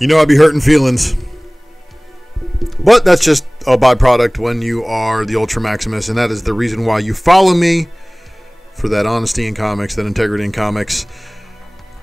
You know I'd be hurting feelings. But that's just a byproduct when you are the Ultra Maximus, and that is the reason why you follow me for that honesty in comics, that integrity in comics.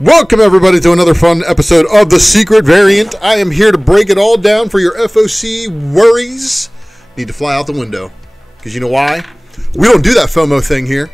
Welcome, everybody, to another fun episode of The Secret Variant. I am here to break it all down for your FOC worries. Need to fly out the window. Because you know why? We don't do that FOMO thing here.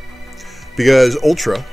Because Ultra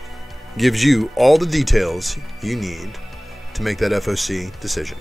gives you all the details you need to make that FOC decision.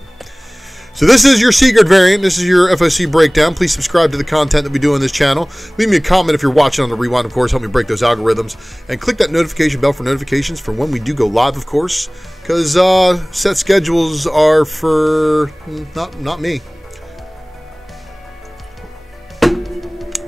So this is your secret variant. This is your FOC breakdown. Please subscribe to the content that we do on this channel. Leave me a comment if you're watching on the rewind, of course. Help me break those algorithms. And click that notification bell for notifications for when we do go live, of course. Because uh, set schedules are for mm, not, not me.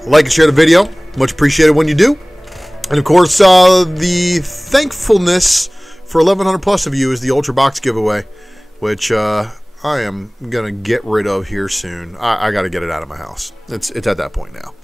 Like and share the video. Much appreciated when you do. And of course, uh, the thankfulness for 1,100 plus of you is the Ultra Box giveaway, which uh, I am gonna get rid of here soon. I, I got to get it out of my house. It's it's at that point now.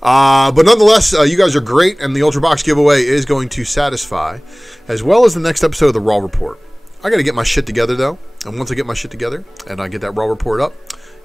Uh, but nonetheless, uh, you guys are great, and the Ultra Box giveaway is going to satisfy, as well as the next episode of the Raw Report. I got to get my shit together though, and once I get my shit together and I get that Raw Report up,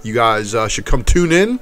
you guys uh, should come tune in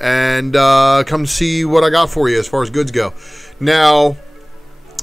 and uh, come see what I got for you as far as goods go. Now,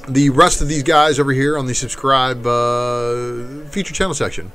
the rest of these guys over here on the subscribe uh, feature channel section,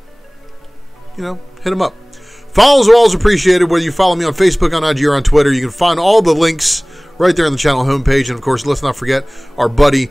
you know, hit them up. Follows are always appreciated, whether you follow me on Facebook, on IG, or on Twitter. You can find all the links right there on the channel homepage. And of course, let's not forget our buddy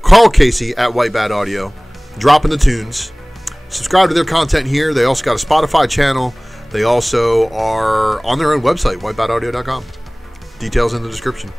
Karl Casey at White Bat Audio, dropping the tunes. Subscribe to their content here. They also got a Spotify channel. They also are on their own website, whitebataudio.com. Details in the description.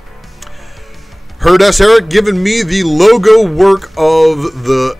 Heard S. Eric giving me the logo work of the,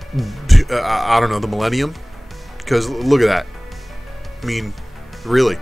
uh, I don't know, the Millennium. Because look at that. I mean, really.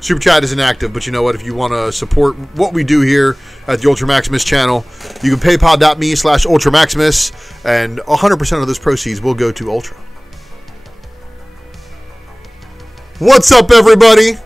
Super Chat isn't active, but you know what? If you want to support what we do here at the Ultra Maximus channel, you can paypal.me slash Ultra Maximus, and 100% of those proceeds will go to Ultra. What's up, everybody?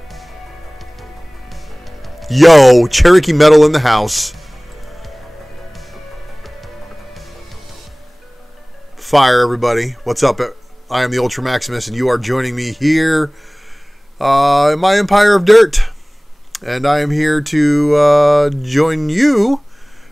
Yo, Cherokee Metal in the house. Fire, everybody. What's up? I am the Ultra Maximus, and you are joining me here uh, in my Empire of Dirt. And I am here to uh, join you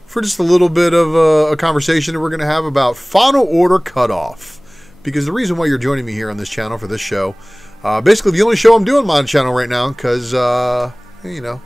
for just a little bit of a, a conversation that we're going to have about Final Order Cutoff. Because the reason why you're joining me here on this channel for this show, uh, basically the only show I'm doing on my channel right now, because, uh, you know,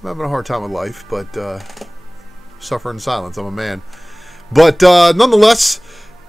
I'm having a hard time with life, but uh, in silence. I'm a man. But uh, nonetheless,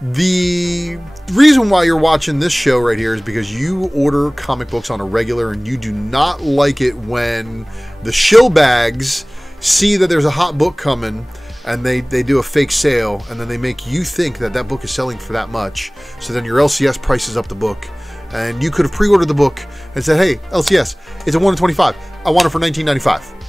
the reason why you're watching this show right here is because you order comic books on a regular and you do not like it when the shill bags see that there's a hot book coming and they, they do a fake sale and then they make you think that that book is selling for that much. So then your LCS prices up the book and you could have pre-ordered the book and said, hey, LCS, it's a 1 in 25. I want it for 19.95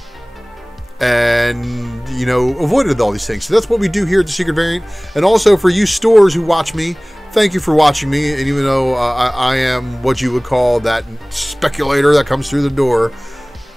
and you know avoided all these things. So that's what we do here at the secret variant. And also for you stores who watch me thank you for watching me. And even though uh, I, I, am what you would call that speculator that comes through the door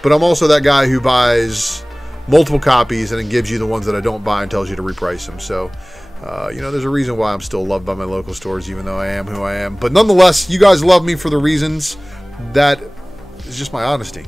but i'm also that guy who buys multiple copies and then gives you the ones that i don't buy and tells you to reprice them. So uh, you know there's a reason why i'm still loved by my local stores even though i am who i am. But nonetheless you guys love me for the reasons that is just my honesty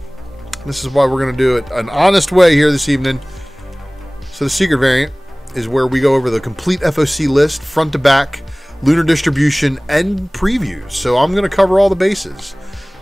this is why we're going to do it an honest way here this evening. So the secret variant is where we go over the complete FOC list, front to back, lunar distribution, and previews. So I'm going to cover all the bases.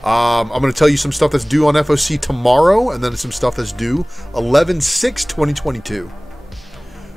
Um, I'm going to tell you some stuff that's due on FOC tomorrow, and then some stuff that's due 11 6 2022.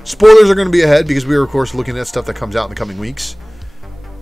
Spoilers are going to be ahead because we are, of course, looking at stuff that comes out in the coming weeks.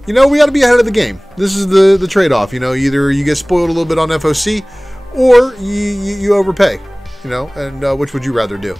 You know, we got to be ahead of the game. This is the, the trade off. You know, either you get spoiled a little bit on FOC, or you, you, you overpay, you know, and uh, which would you rather do?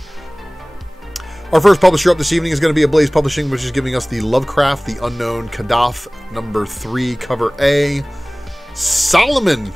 Our first publisher up this evening is going to be Ablaze Publishing, which is giving us the Lovecraft, the Unknown Kadath number three, cover A, Solomon.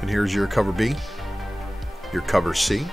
And here's your cover B, your cover C,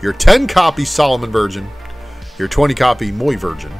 your 10 copy Solomon Virgin, your 20 copy Moy Virgin,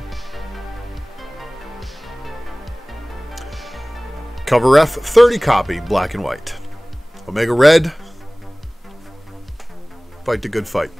cover F, 30 copy Black and White. Omega Red. Fight the good fight.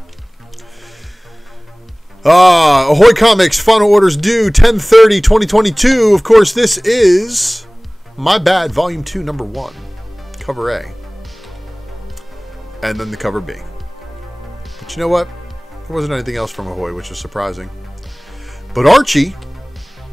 Ah, Ahoy Comics, final orders due 10-30, 2022. Of course, this is My Bad, Volume 2, Number 1, cover A. And then the cover B. But you know what? There wasn't anything else from Ahoy, which was surprising. But Archie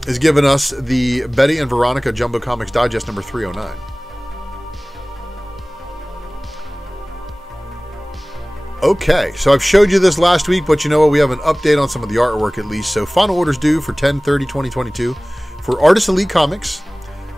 is giving us the Betty and Veronica Jumbo Comics Digest number 309. Okay, so I've showed you this last week, but you know what? We have an update on some of the artwork at least. So final orders due for 10 30 2022 for Artist Elite Comics,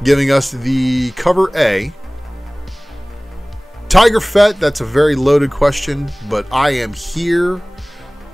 giving us the cover A. Tiger Fett, that's a very loaded question, but I am here.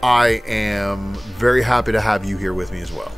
I am very happy to have you here with me as well.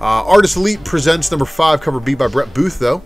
Uh, Artist Elite presents number five, cover B by Brett Booth, though.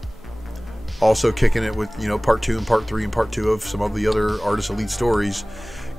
Also kicking it with, you know, part two and part three and part two of some of the other Artist Elite stories.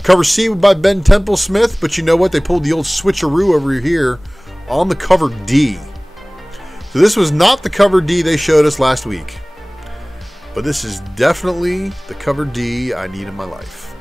Cover C by Ben Templesmith, but you know what? They pulled the old switcheroo over here on the cover D. So this was not the cover D they showed us last week. But this is definitely the cover D I need in my life.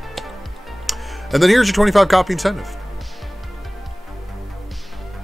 And then here's your 25 copy incentive.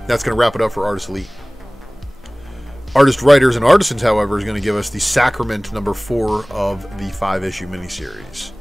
That's going to wrap it up for Artist Elite. Artist Writers and Artisans, however, is going to give us the Sacrament number four of the five issue miniseries.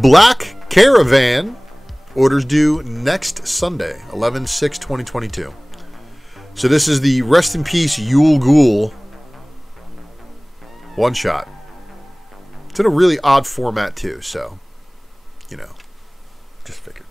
Black Caravan orders due next Sunday, 11 6 2022. So this is the Rest in Peace Yule Ghoul one shot. It's in a really odd format too, so you know, just figured.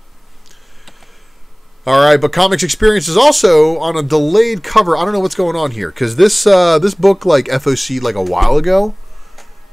All right, but Comics Experience is also on a delayed cover. I don't know what's going on here because this uh, this book like FOC like a while ago,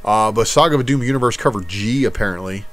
uh, but Saga of a Doom Universe cover G apparently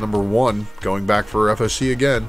number one, going back for FOC again.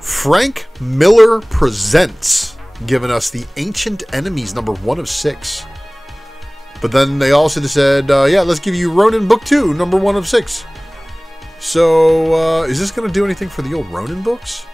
Frank Miller Presents, giving us the Ancient Enemies number one of six. But then they also said, uh, yeah, let's give you Ronin Book 2, number 1 of 6. So, uh, is this going to do anything for the old Ronin books?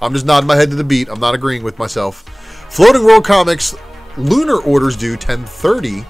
I'm just nodding my head to the beat. I'm not agreeing with myself. Floating World Comics Lunar orders due 1030,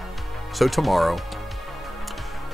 so tomorrow.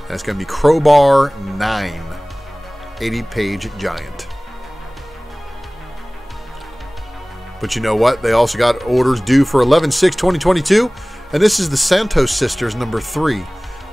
That's going to be Crowbar 9, 80 page giant. But you know what? They also got orders due for 11 6 2022, and this is the Santos Sisters number 3.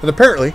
And apparently,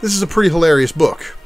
this is a pretty hilarious book.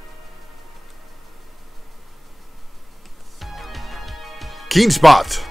Keenspot.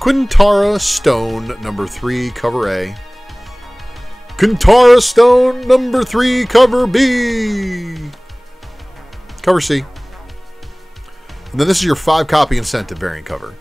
Quintara Stone, number three, cover A. Quintara Stone, number three, cover B. Cover C. And then this is your five copy incentive variant cover.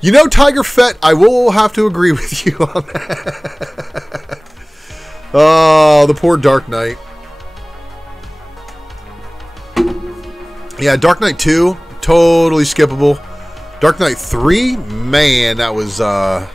You know, Tiger Fett, I will have to agree with you on that. oh, the poor Dark Knight. Yeah, Dark Knight 2, totally skippable. Dark Knight 3, man, that was, uh...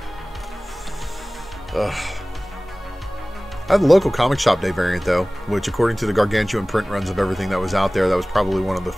I had the local comic shop day variant, though, which, according to the gargantuan print runs of everything that was out there, that was probably one of the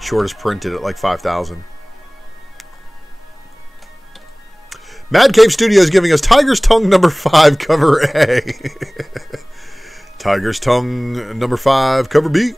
shortest printed at like 5,000. Mad Cave Studios giving us Tiger's Tongue number 5, cover A. Tiger's Tongue number 5, cover B.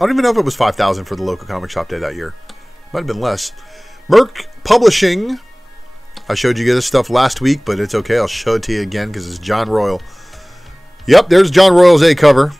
I don't even know if it was 5000 for the local comic shop day that year. Might have been less. Merc Publishing. I showed you this stuff last week, but it's okay. I'll show it to you again because it's John Royle. Yep, there's John Royle's A cover.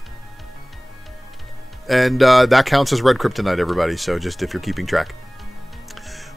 And uh, that counts as Red Kryptonite, everybody. So just if you're keeping track.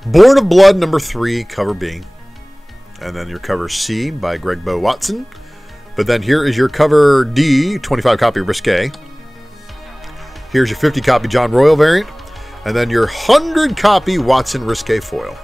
Born of Blood, number three, cover B. And then your cover C by Greg Boe Watson. But then here is your cover D, 25 copy Risque. Here's your 50 copy John Royle variant, and then your 100 copy Watson Risque foil.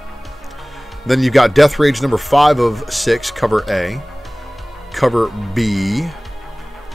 Then you've got Death Rage number 5 of 6, cover A, cover B,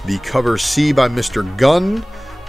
the cover C by Mr. Gunn,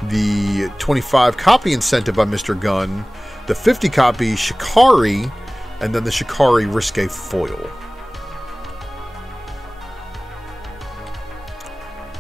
the 25 copy incentive by Mr. Gunn, the 50 copy Shikari, and then the Shikari Risque foil.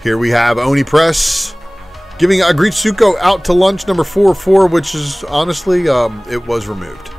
Here we have Oni Press, Giving Aggretsuko out to lunch number 4-4, which is honestly, um, it was removed.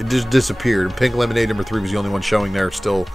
It just disappeared. Pink Lemonade number 3 was the only one showing there still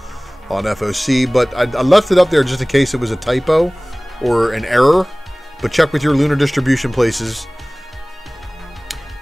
on FOC, but I, I left it up there just in case it was a typo. or an error, but check with your lunar distribution places.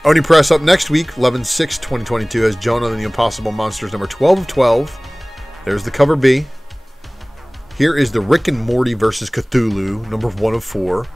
Oni Press up next week, 11 6 2022, as Jonah and the Impossible Monsters, number 12 of 12. There's the cover B. Here is the Rick and Morty versus Cthulhu, number 1 of 4.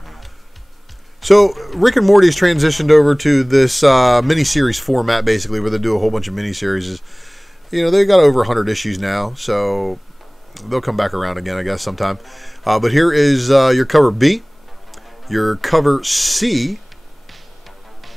So, Rick and Morty has transitioned over to this uh, miniseries format, basically, where they do a whole bunch of miniseries. You know, they got over 100 issues now, so they'll come back around again, I guess, sometime. Uh, but here is uh, your cover B, your cover C,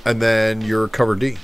and then your cover D.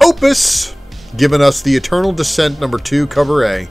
Opus, giving us the Eternal Descent number two, cover A.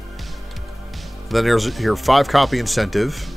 Then there's your five copy incentive.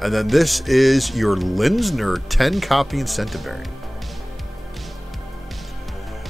And then this is your Linsner 10 copy incentive variant.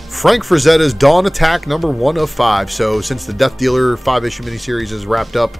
Frank Frazetta's Dawn Attack number one of five. So since the Death Dealer five issue miniseries is wrapped up,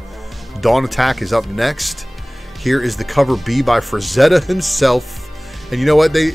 Dawn Attack is up next. Here is the cover B by Frazetta himself. And you know what? They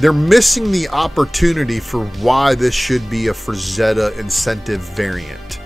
they're missing the opportunity for why this should be a Frazetta incentive variant.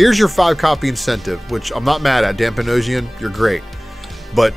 Here's your five copy incentive, which I'm not mad at. Dan Panosian, you're great. But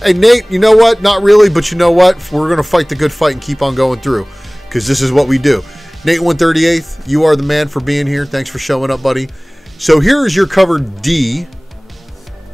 hey Nate, you know what? Not really, but you know what? We're gonna fight the good fight and keep on going through. Because this is what we do. Nate 138th, you are the man for being here. Thanks for showing up, buddy. So here is your cover D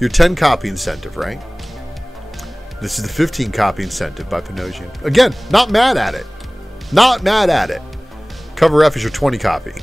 your 10 copy incentive, right? This is the 15 copy incentive by Panosian. Again, not mad at it. Not mad at it. Cover F is your 20 copy.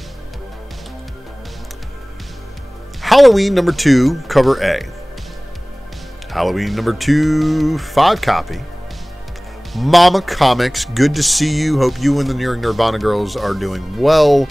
Halloween number two, cover A. Halloween number two, five copy. Mama Comics, good to see you. Hope you and the Nearing Nirvana girls are doing well.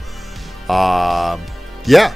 Uh, yeah,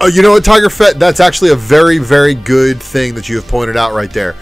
Uh, you know what, Tiger Fett? That's actually a very, very good thing that you have pointed out right there.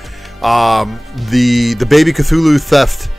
Um, the the baby Cthulhu theft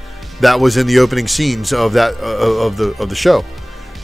that was in the opening scenes of that uh, of the of the show.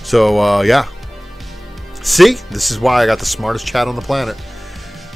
So uh, yeah, see, this is why I got the smartest chat on the planet.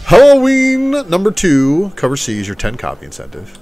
Halloween number two, cover C is your ten copy incentive.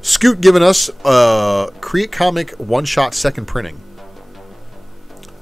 Scoot giving us uh, Create Comic one shot second printing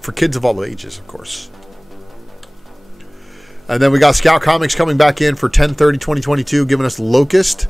for kids of all ages, of course. And then we got Scout Comics coming back in for 1030 2022, giving us Locust,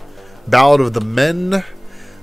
Ballad of the Men,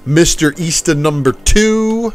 Mr. Easton number two,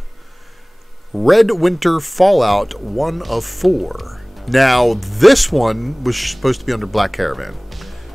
Red Winter Fallout, one of four. Now, this one was supposed to be under Black Caravan.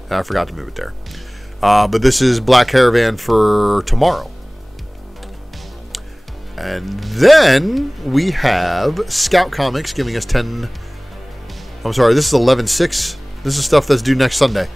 And I forgot to move it there. Uh, but this is Black Caravan for tomorrow. And then we have Scout Comics giving us 10. I'm sorry, this is 11 6. This is stuff that's due next Sunday.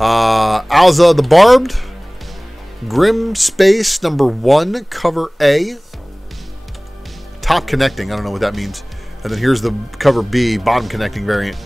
Uh, Alza the Barbed, Grim Space number one, cover A. Top connecting, I don't know what that means. And then here's the cover B, bottom connecting variant.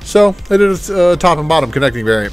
So, I did a uh, top and bottom connecting variant.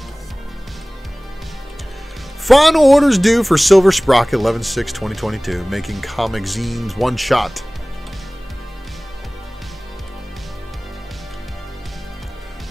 Final orders due for Silver Sprocket 11 6 2022, making comic zines one shot.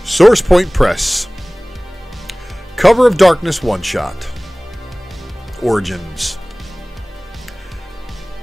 Source Point Press. Cover of Darkness one shot. Origins.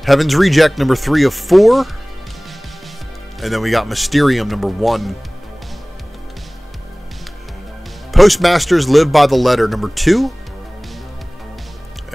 Heaven's Reject number three of four. And then we got Mysterium number one. Postmasters Live by the Letter number two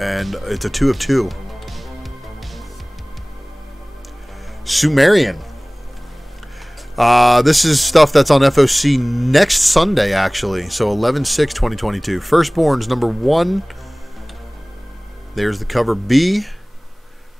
and it's a two of two. Sumerian. Uh, this is stuff that's on FOC next Sunday, actually. So 11 6 2022. Firstborns, number one. There's the cover B.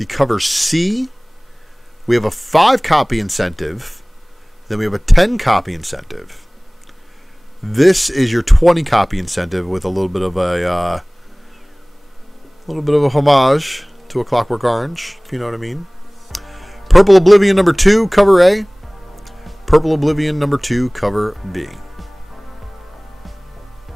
The cover C. We have a five copy incentive. Then we have a 10 copy incentive. This is your 20 copy incentive with a little bit of a uh, a little bit of a homage to A Clockwork Orange, if you know what I mean. Purple Oblivion number two, cover A. Purple Oblivion number two, cover B.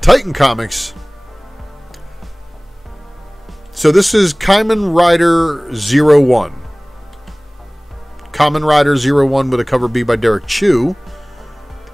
Titan Comics. So this is Kamen Rider 01. Kamen Rider 01 with a cover B by Derek Chew.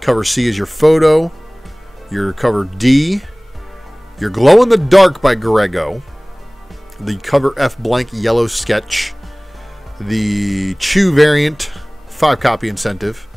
Cover C is your photo. Your cover D your Glow in the Dark by Grego. the cover F blank yellow sketch, the Chew variant, five copy incentive,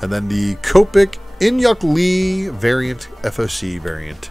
and then the Copic Inhyuk Lee variant, FOC variant.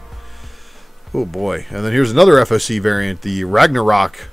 Oh boy. And then here's another FOC variant, the Ragnarok.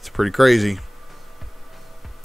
It's pretty crazy.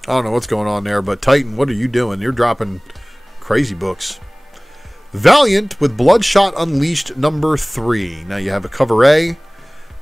I don't know what's going on there, but Titan, what are you doing? You're dropping crazy books. Valiant with Bloodshot Unleashed number three. Now you have a cover A,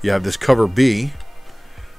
you have this cover B,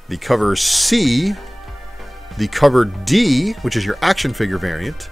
the cover C, the cover D, which is your action figure variant,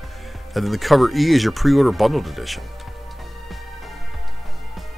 and then the cover E is your pre-order bundled edition.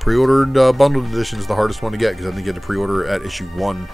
Pre-ordered uh, bundled edition is the hardest one to get because I think you had to pre-order at issue one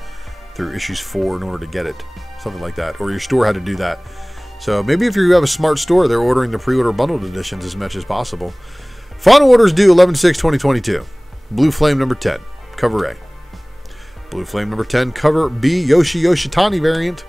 through issues four in order to get it, something like that, or your store had to do that. So maybe if you have a smart store, they're ordering the pre-order bundled editions as much as possible. Final orders due 11-6-2022. Blue Flame number 10, cover A. Blue Flame number 10, cover B, Yoshi Yoshitani variant.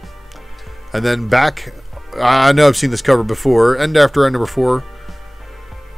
And then back, I know I've seen this cover before, End After End number 4.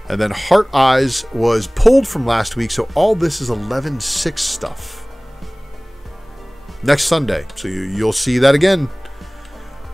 And then Heart Eyes was pulled from last week, so all this is 11-6 stuff. Next Sunday, so you, you'll see that again.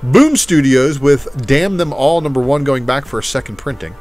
Boom Studios with Damn Them All number 1 going back for a second printing.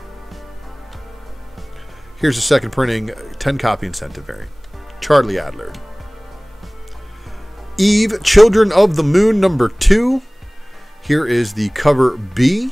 Here's a second printing, 10 copy incentive variant. Charlie Adlard. Eve, Children of the Moon, number two. Here is the cover B.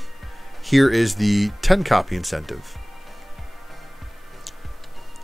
Here is the 10 copy incentive.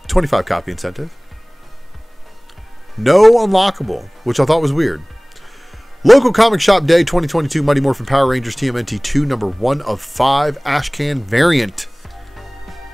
25 copy incentive. No unlockable, which I thought was weird. Local Comic Shop Day 2022 Mighty Morphin Power Rangers TMNT 2, number 1 of 5, Ashcan variant.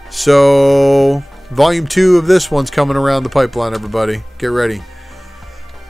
So, volume 2 of this one's coming around the pipeline, everybody. Get ready.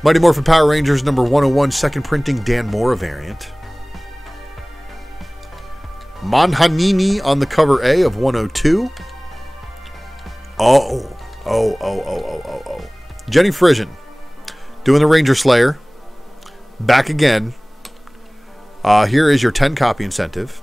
Mighty Morphin Power Rangers, number 101, second printing, Dan Mora variant. Manhanini on the cover A of 102. Oh, oh, oh, oh, oh, oh, oh. Jenny Frison doing the Ranger Slayer. Back again. Uh, here is your 10 copy incentive.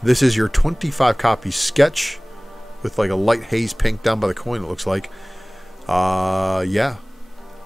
This is your 25 copy sketch with like a light haze pink down by the coin, it looks like. Uh, yeah.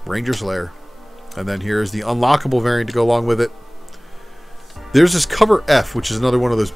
Ranger Slayer. And then here's the unlockable variant to go along with it. There's this cover F, which is another one of those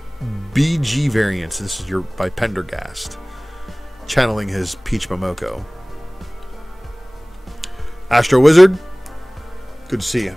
BG variants. This is your by Pendergast, channeling his Peach Momoko. Astro Wizard, good to see you.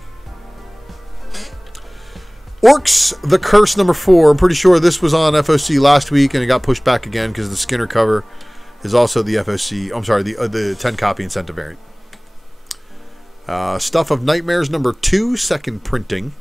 Orcs the Curse number four. I'm pretty sure this was on FOC last week and it got pushed back again because the Skinner cover is also the FOC. I'm sorry, the uh, the 10 copy incentive variant. Uh, Stuff of Nightmares number two, second printing.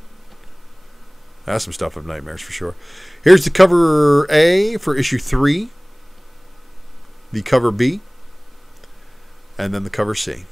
That's some Stuff of Nightmares for sure. Here's the cover A for issue three, the cover B, and then the cover C.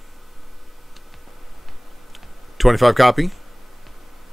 25 copy,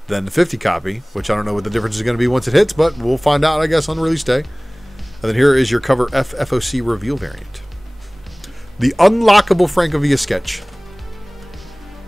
then the 50 copy, which I don't know what the difference is going to be once it hits, but we'll find out, I guess, on release day. And then here is your cover F FOC reveal variant. The unlockable Francavilla sketch.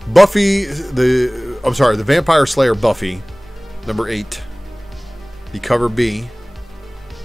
Buffy, the I'm sorry, the Vampire Slayer Buffy, number eight. The cover B,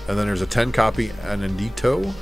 and then there's a 10 copy Anindito,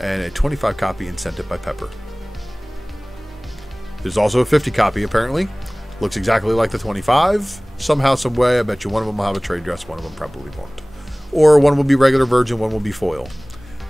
and a 25 copy incentive by Pepper. There's also a 50 copy apparently. Looks exactly like the 25. Somehow, some way, I bet you one of them will have a trade dress, one of them probably won't. Or one will be regular virgin, one will be foil.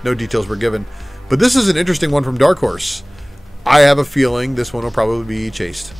No details were given. But this is an interesting one from Dark Horse. I have a feeling this one will probably be chased.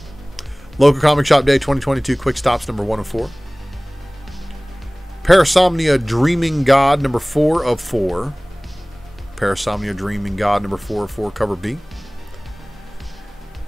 Local Comic Shop Day 2022 Quick Stops number 1 of 4. Parasomnia Dreaming God number 4 of 4. Parasomnia Dreaming God number 4 of 4 cover B.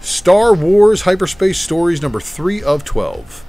Star Wars Hyperspace Stories number 3 of 12.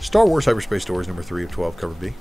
Star Wars Hyperspace Stories number 3 of 12 cover B.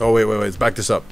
Oh wait, wait, wait, let's back this up.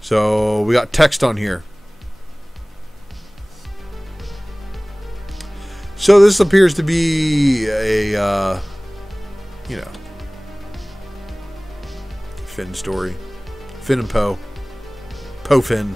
So we got text on here. So this appears to be a, uh, you know, Finn story. Finn and Poe. Poe Finn.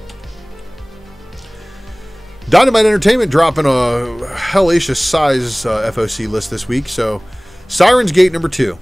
Dynamite Entertainment dropping a hellacious size uh, FOC list this week. So, Sirens Gate number two.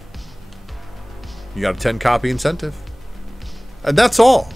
You got a 10 copy incentive. And that's all.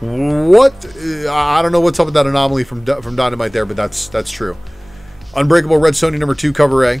What? I don't know what's up with that anomaly from from Dynamite there, but that's that's true. Unbreakable Red Sonja number two, cover A.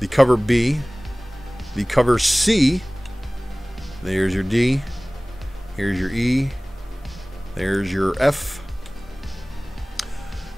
The cover B. The cover C. There's your D. Here's your E. There's your F.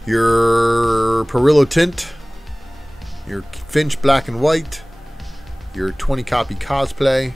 Your Perillo tint. Your Finch black and white. Your 20 copy cosplay.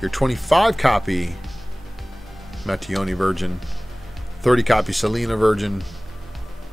Your 25 copy Mattioni Virgin. 30 copy Selena Virgin.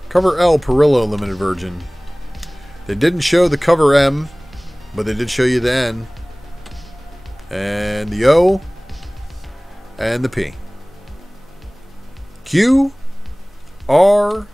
Cover L Perillo Limited Virgin. They didn't show the cover M, but they did show you the N. And the O. And the P. Q. R.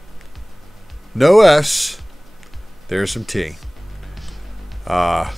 No S. There's some T. Uh,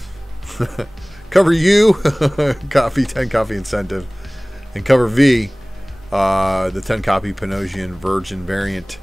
cover U. coffee, 10 coffee incentive. And cover V. Uh, the 10 copy Panosian Virgin variant.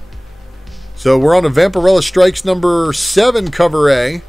So we're on a Vampirella Strikes number 7 cover A.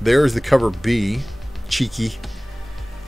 There's the cover B. Cheeky.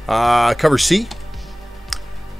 Uh, cover C.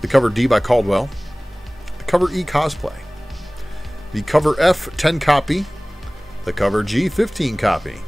The cover D by Caldwell. The cover E cosplay. The cover F 10 copy. The cover G 15 copy.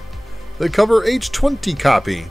The cover H 20 copy.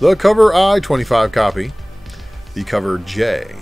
The cover I 25 copy. The cover J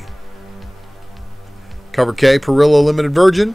Cover K, Perillo Limited Virgin.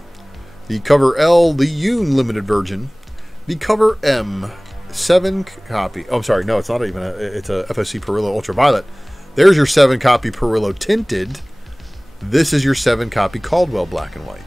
The cover L, the Yoon Limited Virgin. The cover M, 7 copy. Oh, I'm sorry. No, it's not even a, it's a FSC Perillo Ultraviolet. There's your 7 copy Perillo Tinted. This is your 7 copy Caldwell Black and White.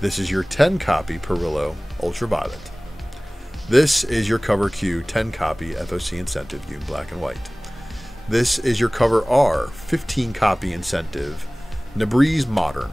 This is your 10 copy Perillo Ultraviolet. This is your cover Q 10 copy FOC incentive Yoon Black and White. This is your cover R 15 copy incentive Nebreeze Modern.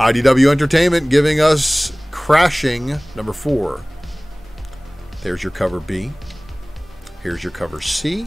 IDW Entertainment giving us Crashing number four. There's your cover B. Here's your cover C.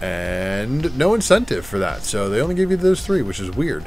And no incentive for that. So they only give you those three, which is weird.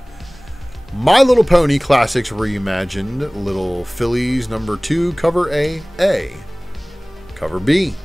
My Little Pony Classics Reimagined Little Fillies number two, cover A, A. Cover B.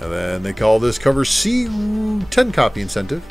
And then they call this cover C 10 copy incentive.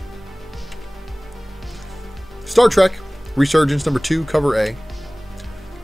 Star Trek Resurgence number 2, cover A.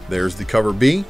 There's the cover B.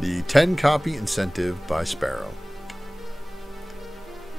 The 10 copy incentive by Sparrow.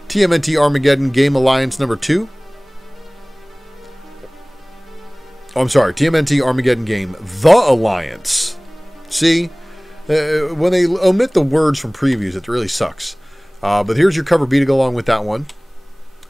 TMNT Armageddon Game Alliance number 2. Oh, I'm sorry. TMNT Armageddon Game The Alliance. See? Uh, when they omit the words from previews, it really sucks. Uh, but here's your cover B to go along with that one.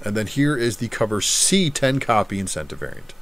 And then here is the cover C 10 copy incentive variant.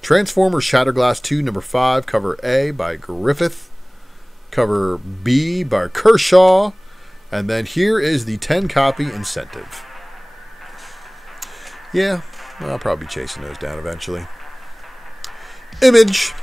Transformers Shatterglass 2, number 5, cover A by Griffith. Cover B by Kershaw. And then here is the 10 copy incentive. Yeah, I'll probably be chasing those down eventually. Image.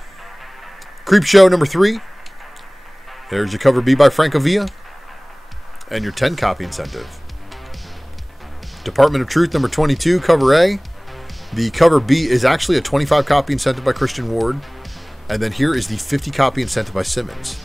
Creepshow number 3. There's your cover B by Francavilla. and your 10 copy incentive. Department of Truth number 22, cover A. The cover B is actually a 25 copy incentive by Christian Ward. And then here is the 50 copy incentive by Simmons.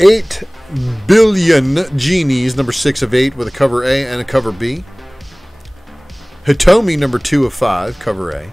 8 billion genies, number 6 of 8, with a cover A and a cover B. Hitomi, number 2 of 5, cover A.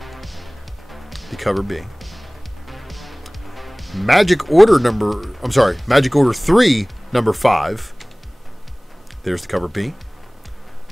The cover B. Magic Order number, I'm sorry, Magic Order 3, number 5. There's the cover B.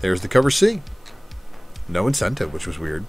There's the cover C. No incentive, which was weird.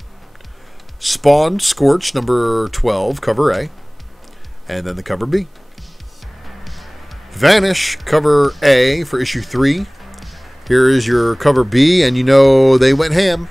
Spawn Scorch number 12, cover A. And then the cover B. Vanish, cover A for issue 3. Here is your cover B, and you know they went ham.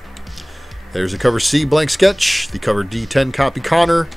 There's the cover C blank sketch, the cover D10 copy Connor,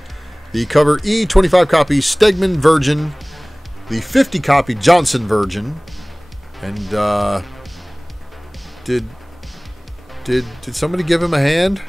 the cover E 25 copy Stegman Virgin, the 50 copy Johnson Virgin, and uh, did did did somebody give him a hand?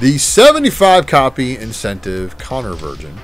The 75 copy incentive Connor Virgin,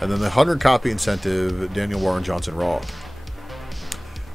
and then the 100 copy incentive Daniel Warren Johnson Raw.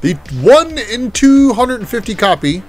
The 1 in 250 copy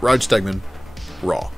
Rod Stegman Raw.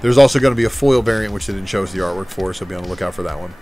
There's also going to be a foil variant, which they didn't show us the artwork for, so be on the lookout for that one.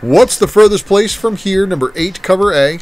What's the furthest place from here? Number 8, cover A.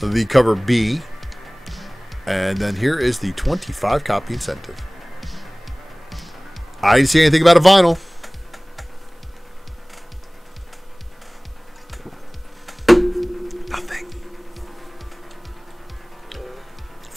The cover B. And then here is the 25 copy incentive. I didn't see anything about a vinyl.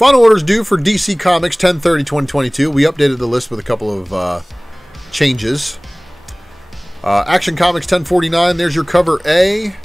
Final orders due for DC Comics 1030 2022. We updated the list with a couple of uh, changes. Uh, Action Comics 1049, there's your cover A.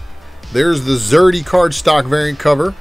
There's the Zerdy card stock variant cover.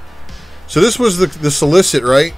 So this was the, the solicit, right?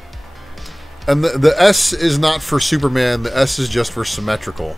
And the, the S is not for Superman, the S is just for symmetrical.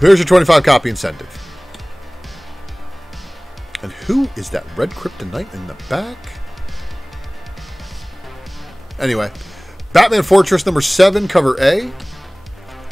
Here's your 25 copy incentive. And who is that red kryptonite in the back? Anyway, Batman Fortress number 7, cover A.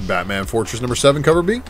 Batman Fortress number 7, cover B.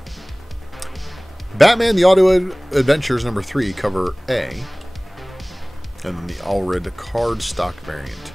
Batman The Audio Adventures number 3, cover A. And then the Allred card stock variant.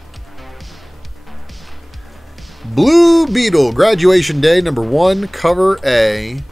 Blue Beetle Graduation Day number 1, cover A.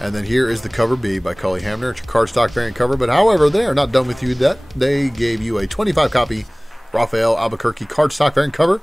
And then here is the cover B by Cully Hamner. It's a card stock variant cover, but however, they are not done with you that. They gave you a 25 copy Rafael Albuquerque card stock variant cover.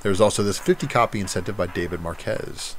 There's also this 50 copy incentive by David Marquez.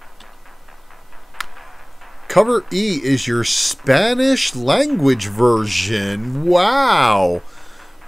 Cover E is your Spanish language version. Wow.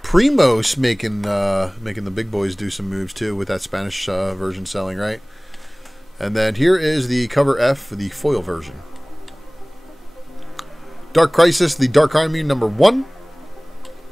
Primos making uh, making the big boys do some moves too with that Spanish uh, version selling, right? And then here is the cover F, the foil version. Dark Crisis, the Dark Army number one.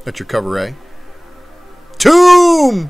That's your cover A. Tomb!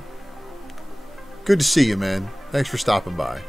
Good to see you, man. Thanks for stopping by.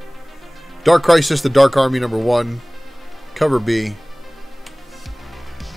Dark Crisis, the Dark Army number one. Cover B.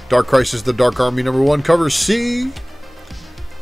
Dark Crisis, the Dark Army number one. Cover C.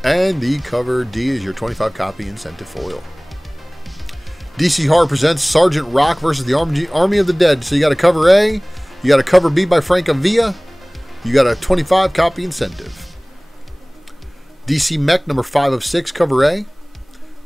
And the cover D is your 25 copy incentive foil. DC Horror presents Sergeant Rock versus the Army of the Dead. So you got a cover A, you got a cover B by Francavilla, you got a 25 copy incentive. DC Mech number 5 of 6, cover A.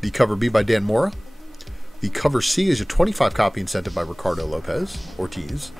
The cover B by Dan Mora. The cover C is your 25 copy incentive by Ricardo Lopez Ortiz.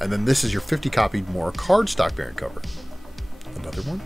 And then this is your 50 copy Mora card stock variant cover. Another one.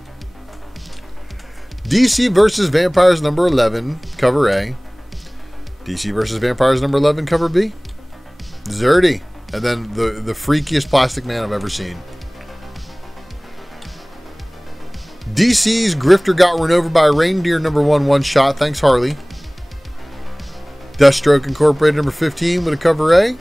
DC versus Vampires number 11, cover A. DC versus Vampires number 11, cover B. Zerdy. And then the, the freakiest plastic man I've ever seen. DC's Grifter got run over by reindeer number one one shot. Thanks, Harley. Deathstroke Incorporated number 15 with a cover A.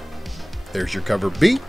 There's your cover B.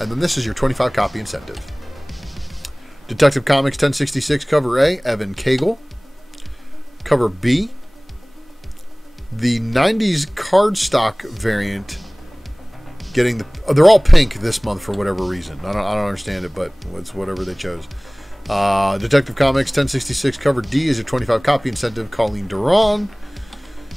And then this is your 25 copy incentive. Detective Comics 1066 cover A, Evan Cagle. Cover B, the 90s cardstock variant getting the they're all pink this month for whatever reason. I don't, I don't understand it, but it's whatever they chose. Uh, Detective Comics 1066 cover D is your 25 copy incentive, Colleen Doran.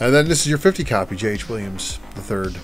And then this is your 50 copy, J.H. Williams the third.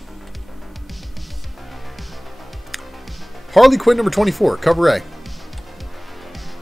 Harley Quinn number 24, cover A.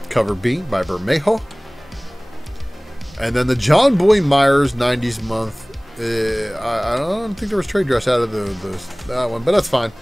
Cover B by Bermejo. And then the Jonboy Meyers 90s month. Uh, I, I, don't think there was trade dress out of the, the, that one, but that's fine.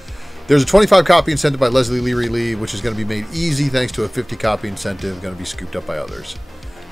There's a 25 copy incentive by Leslie Leary Lee, which is going to be made easy thanks to a 50 copy incentive going to be scooped up by others.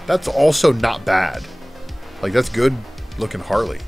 That's also not bad. Like, that's good looking Harley.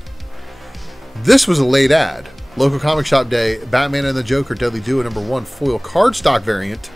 This was a late ad. Local comic shop day, Batman and the Joker Deadly Duo number one foil cardstock variant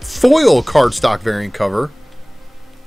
foil cardstock variant cover.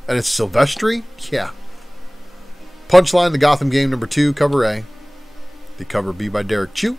And it's Silvestri? Yeah. Punchline, the Gotham game number two, cover A. The cover B by Derek Chew.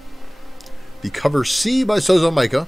The cover C by Sozomaika.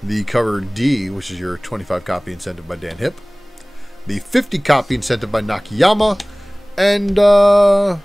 The cover D, which is your 25 copy incentive by Dan Hipp. The 50 copy incentive by Nakayama. And, uh,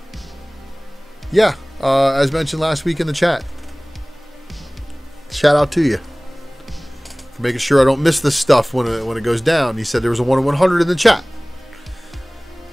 yeah, uh, as mentioned last week in the chat. Shout out to you for making sure I don't miss this stuff when it, when it goes down. He said there was a 1 in 100 in the chat.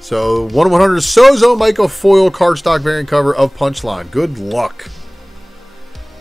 So 1 in 100 Sozomaika foil cardstock variant cover of Punchline. Good luck.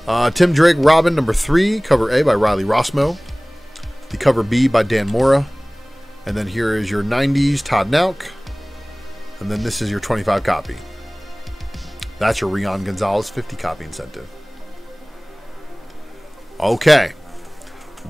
Uh, Tim Drake Robin number 3, cover A by Riley Rossmo. The cover B by Dan Mora. And then here is your 90s Todd Nauck. And then this is your 25 copy. That's your Rian Gonzales 50 copy incentive. Okay.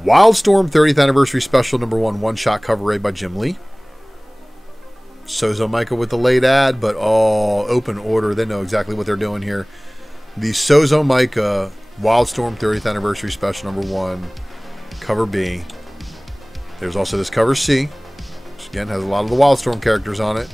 Wildstorm 30th Anniversary Special Number 1 One Shot Cover A by Jim Lee. Sozomaika with the late ad, but all open order. They know exactly what they're doing here. The Sozomaika Wildstorm 30th Anniversary Special number one, cover B. There's also this cover C, which again has a lot of the Wildstorm characters on it.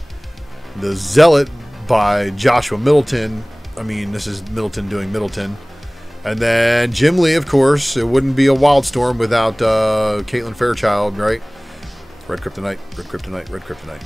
The Zealot by Joshua Middleton. I mean, this is Middleton doing Middleton. And then Jim Lee, of course. It wouldn't be a Wildstorm without uh, Caitlin Fairchild, right? Red Kryptonite, Red Kryptonite, Red Kryptonite.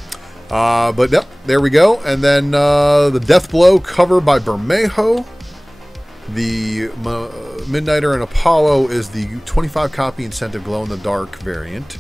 Uh, but yep, there we go. And then uh, the Deathblow cover by Bermejo. The Midnighter and Apollo is the 25 copy incentive glow in the dark variant.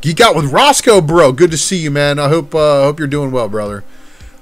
Geek out with Roscoe, bro. Good to see you, man. I hope uh, hope you're doing well, brother.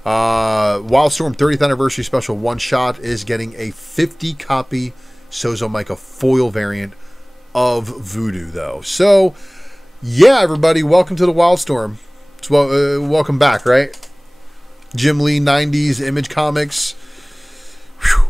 Uh, Wildstorm 30th anniversary special one shot is getting a 50 copy Sozomaika foil variant of Voodoo, though. So, yeah, everybody, welcome to the Wildstorm. It's well, uh, welcome back, right? Jim Lee 90s Image Comics. Whew.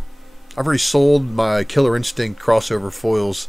I've already sold my Killer Instinct crossover foils.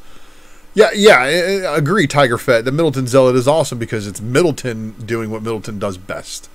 Yeah, yeah, I, agree, Tiger Fett. The Middleton Zealot is awesome because it's Middleton doing what Middleton does best.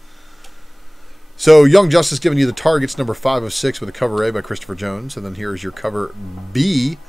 So, Young Justice giving you the targets number 5 of 6 with a cover A by Christopher Jones. And then here's your cover B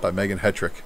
by Megan Hetrick.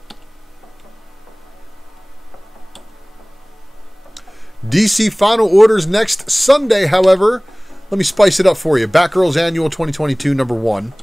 DC final orders next Sunday, however. Let me spice it up for you. Batgirls Annual 2022, number 1.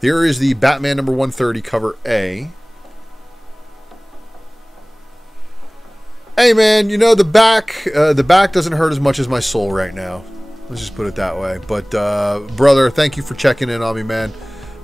There is the Batman number 130, cover A. Hey man, you know the back uh, the back doesn't hurt as much as my soul right now. Let's just put it that way. But uh, brother, thank you for checking in on me, man.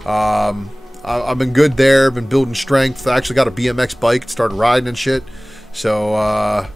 Um, I, have been good there. Been building strength. I actually got a BMX bike. Started riding and shit. So uh,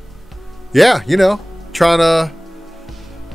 yeah, you know, trying to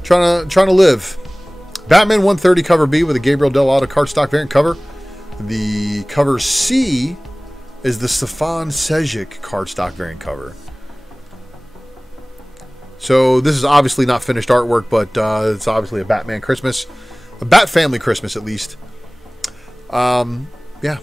trying to trying to live. Batman 130 cover B with a Gabriel Dell'Otto cardstock variant cover. The cover C is the Stefan Sejic cardstock variant cover. So this is obviously not finished artwork, but uh, it's obviously a Batman Christmas, a Bat Family Christmas at least. Um, yeah.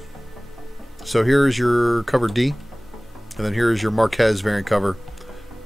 So here's your cover D, and then here's your Marquez variant cover.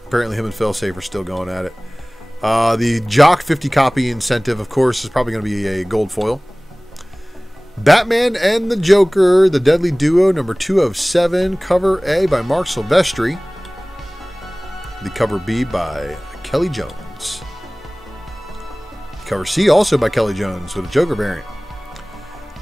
Apparently, him and Phil Safe are still going at it. Uh, the Jock 50 copy incentive, of course, is probably going to be a gold foil. Batman and the Joker, the Deadly Duo, number 2 of 7, cover A by Marc Silvestri. The cover B by Kelly Jones. Cover C also by Kelly Jones with a Joker variant.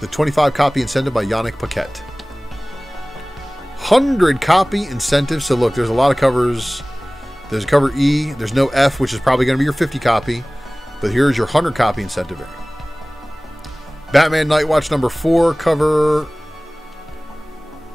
The 25 copy incentive by Yannick Paquette. 100 copy incentive. So look, there's a lot of covers. There's cover E. There's no F, which is probably going to be your 50 copy. But here's your 100 copy incentive variant. Batman Nightwatch number 4 cover.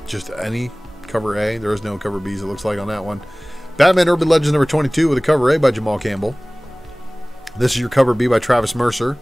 Just any cover A. There is no cover Bs, it looks like, on that one. Batman Urban Legends number 22 with a cover A by Jamal Campbell. This is your cover B by Travis Mercer.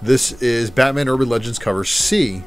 This is Batman Urban Legends cover C,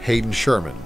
Hayden Sherman.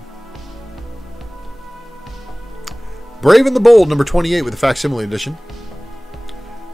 Brave and the Bold number 28 with a facsimile edition.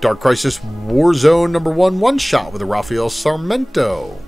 Dark Crisis Warzone number 1 one shot with a Rafael Sarmento.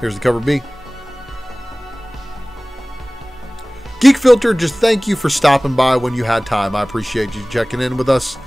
Here's the cover B. Geek Filter, just thank you for stopping by when you had time. I appreciate you checking in with us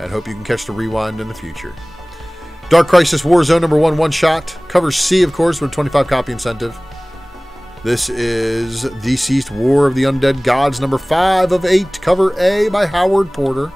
and hope you can catch the rewind in the future. Dark Crisis Warzone number one, one shot. Cover C, of course, with a 25 copy incentive. This is DCeased War of the Undead Gods number five of eight. Cover A by Howard Porter.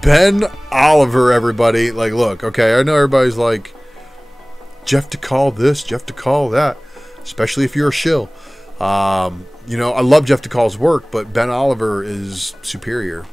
Ben Oliver, everybody. Like, look, okay, I know everybody's like, Jeff Dekal this, Jeff Dekal that, especially if you're a shill. Um, you know, I love Jeff Dekal's work, but Ben Oliver is superior.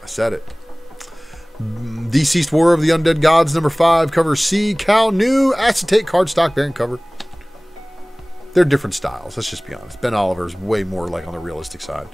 I said it. DCeased War of the Undead Gods, number five, cover C, Kael Ngu, acetate cardstock variant cover. They're different styles, let's just be honest. Ben Oliver is way more like on the realistic side.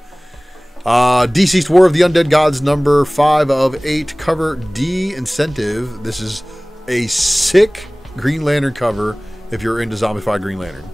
Uh, DCeased War of the Undead Gods, number five of eight, cover D incentive. This is a sick Green Lantern cover if you're into Zombified Green Lantern.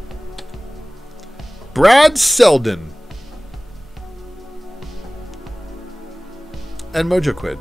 Brad Selden. And Mojo Quid.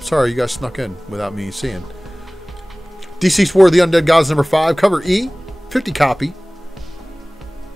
Sorry, you guys snuck in without me seeing. DCeased War of the Undead Gods number 5, cover E, 50 copy.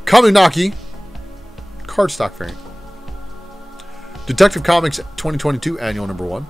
Kamunaki, cardstock variant. Detective Comics 2022 annual number one.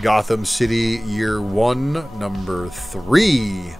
Gotham City Year One number three.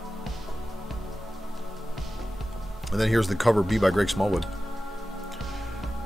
And then here's the cover B by Greg Smallwood.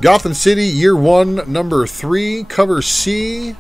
Gotham City Year One number three, cover C,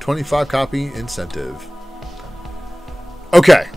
25 copy incentive. Okay.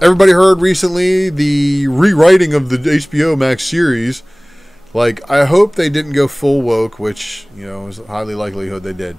Everybody heard recently the rewriting of the HBO Max series. Like, I hope they didn't go full woke, which, you know, is highly likelihood they did.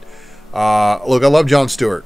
Uh, look, I love John Stewart.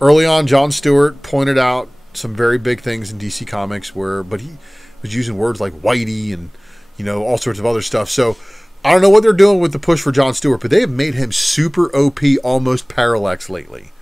Early on, John Stewart pointed out some very big things in DC Comics where, but he was using words like whitey and, you know, all sorts of other stuff. So I don't know what they're doing with the push for John Stewart, but they have made him super OP, almost parallax lately.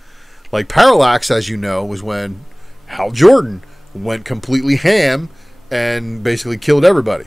Like parallax, as you know, was when Hal Jordan went completely ham and basically killed everybody.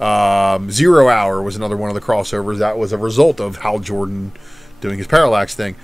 Um, Zero Hour was another one of the crossovers that was a result of Hal Jordan doing his parallax thing.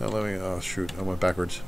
Now, let me. Oh shoot! I went backwards.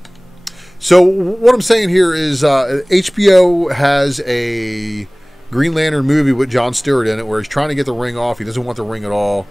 So what I'm saying here is uh, HBO has a Green Lantern movie with John Stewart in it, where he's trying to get the ring off. He doesn't want the ring at all.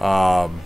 Um,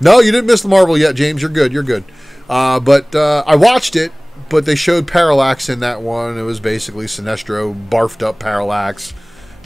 no, you didn't miss the Marvel yet, James. You're good. You're good. Uh, but uh, I watched it, but they showed Parallax in that one. It was basically Sinestro barfed up Parallax,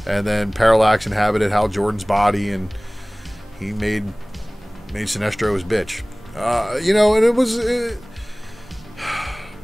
and then Parallax inhabited Hal Jordan's body, and he made made Sinestro his bitch. Uh, you know, and it was. It,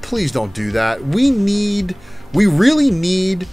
please don't do that. We need. We really need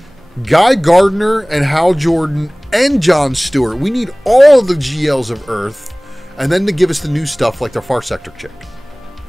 Guy Gardner and Hal Jordan and John Stewart. We need all the GLs of Earth, and then to give us the new stuff like the Far Sector chick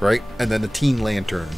right? And then the Teen Lantern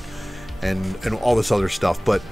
and and all this other stuff. But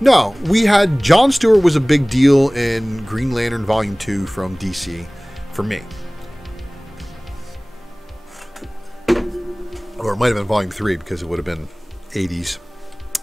no, we had John Stewart was a big deal in Green Lantern Volume 2 from DC for me. Or it might have been Volume 3 because it would have been 80s.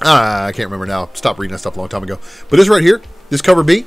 Ah, I can't remember now. Stopped reading that stuff a long time ago. But this right here, this cover B,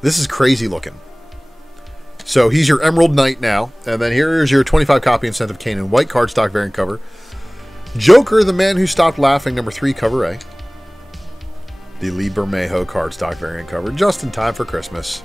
this is crazy looking. So he's your Emerald Knight now. And then here's your 25 copy incentive Kanan White cardstock variant cover. Joker, the Man Who Stopped Laughing, number three, cover A. The Lee Bermejo cardstock variant cover, just in time for Christmas.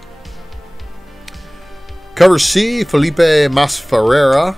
Cover C, Felipe Masferera.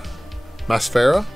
Masfera.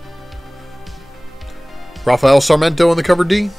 Rafael Sarmento on the cover D.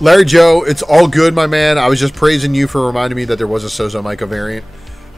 Larry Joe, it's all good, my man. I was just praising you for reminding me that there was a Sozomaika variant.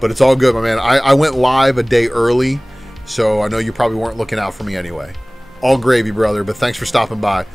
But it's all good, my man. I, I went live a day early so I know you probably weren't looking out for me anyway. All gravy, brother, but thanks for stopping by.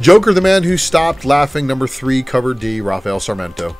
Joker, the man who stopped laughing, number three, cover D, Rafael Sarmento.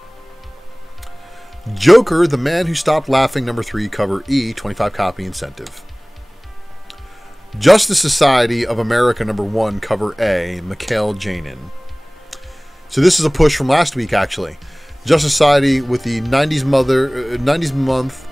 Joker, the man who stopped laughing, number three, cover E, 25 copy incentive. Justice Society of America, number one, cover A, Mikhail Janin. So this is a push from last week, actually. Justice Society with the 90s mother, uh, 90s month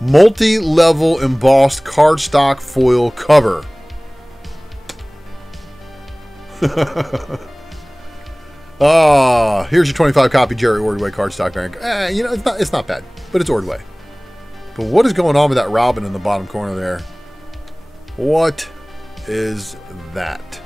multi-level embossed cardstock foil cover. Ah, here's your 25 copy Jerry Ordway cardstock variant. Eh, you know, it's not it's not bad, but it's Ordway. But what is going on with that Robin in the bottom corner there? What is that?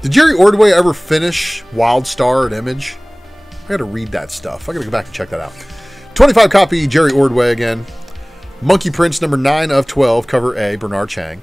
Did Jerry Ordway ever finish Wildstar at Image? I gotta read that stuff. I gotta go back and check that out. 25 copy Jerry Ordway again. Monkey Prince number 9 of 12, cover A, Bernard Chang.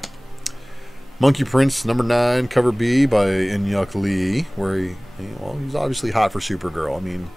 Monkey Prince number 9, cover B by Inhyuk Lee, where he, he, well, he's obviously hot for Supergirl. I mean,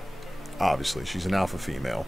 obviously, she's an alpha female.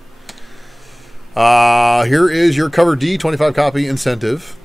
Uh, here is your cover D, 25 copy incentive.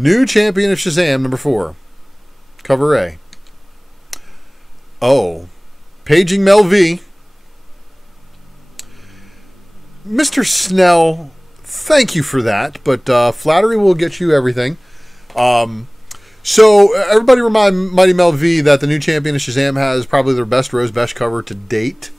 New champion of Shazam, number 4, cover A. Oh, paging Mel V Mr. Snell, thank you for that, but uh, flattery will get you everything. Um, so everybody remind Mighty Mel V that the new champion of Shazam has probably their best Rose Besch cover to date.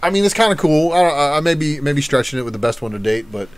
I mean, it's kind of cool. I, I may be maybe stretching it with the best one to date, but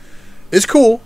it's cool.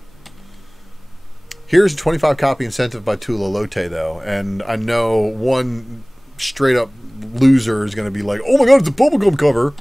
Here's a 25 copy incentive by Tula Lotay, though, and I know one straight up loser is going to be like, "Oh my god, it's a bubblegum cover."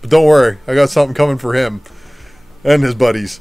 But don't worry, I got something coming for him and his buddies.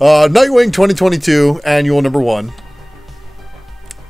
Uh, Nightwing 2022, annual number one.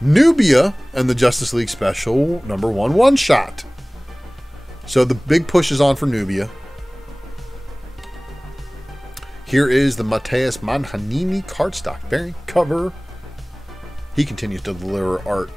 Nubia and the Justice League special number one one shot. So the big push is on for Nubia. Here is the Mateus Manhanini cardstock variant cover. He continues to deliver art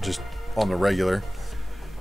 just on the regular.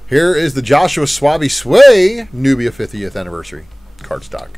Here is the Joshua Swaby Sway Nubia 50th anniversary cardstock.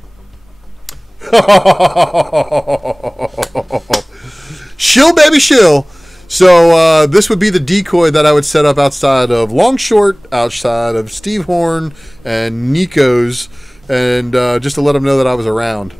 shill, baby, shill. So uh, this would be the decoy that I would set up outside of Long Short, outside of Steve Horn and Nico's, and uh, just to let them know that I was around.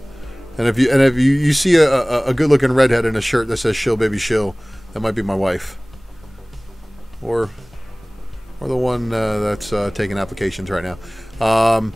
And if you and if you, you see a, a, a good looking redhead in a shirt that says "Shill, baby, shill," that might be my wife, or or the one uh, that's uh, taking applications right now. Um,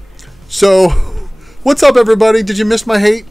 so, what's up, everybody? Did you miss my hate?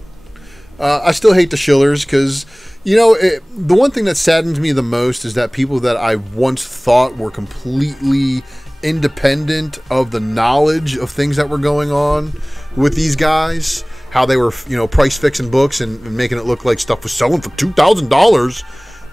Uh, I still hate the Shillers because, you know, it, the one thing that saddens me the most is that people that I once thought were completely independent of the knowledge of things that were going on with these guys, how they were, you know, price fixing books and, making it look like stuff was selling for $2,000.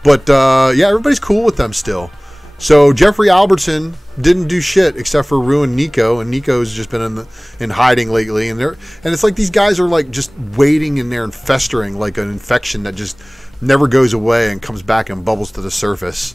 But, uh, yeah, everybody's cool with them still. So Jeffrey Albertson didn't do shit except for ruin Nico, and Nico's just been in the, in hiding lately, and they're and it's like these guys are like just waiting in there and festering like an infection that just never goes away and comes back and bubbles to the surface.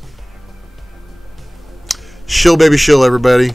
Shill, baby, shill, everybody.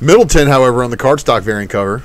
Middleton, however, on the cardstock variant cover.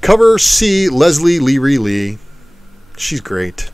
Cover C, Leslie Leary Lee. She's great.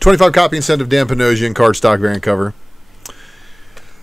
25 copy incentive Dan Panosian cardstock variant cover.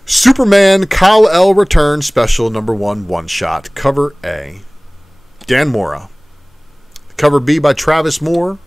Superman Kal-El Return Special Number 1 One Shot. Cover A. Dan Mora. Cover B by Travis Moore.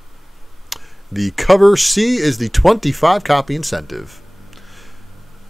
The cover C is the 25 copy incentive.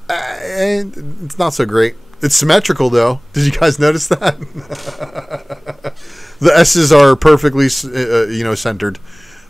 Uh, and it's not so great. It's symmetrical though. Did you guys notice that? the S's are perfectly, uh, you know, centered.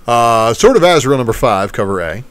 Uh, Sword of Azrael number five, cover A.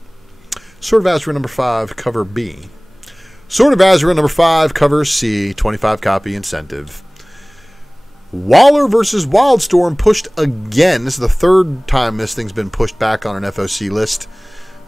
Sword of Azrael number five, cover B. Sword of Azrael number five, cover C, 25 copy incentive. Waller versus Wildstorm pushed again. This is the third time this thing's been pushed back on an FOC list.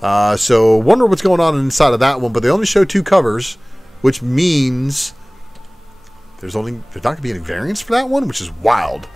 Uh, so wonder what's going on inside of that one. But they only show two covers, which means there's only there's not gonna be any variants for that one, which is wild.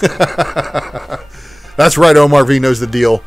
That's right, Omar V knows the deal.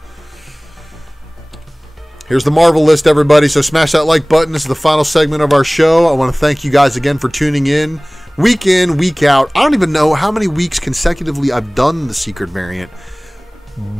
Here's the Marvel list, everybody. So smash that like button. This is the final segment of our show. I want to thank you guys again for tuning in. Week in, week out. I don't even know how many weeks consecutively I've done the secret variant.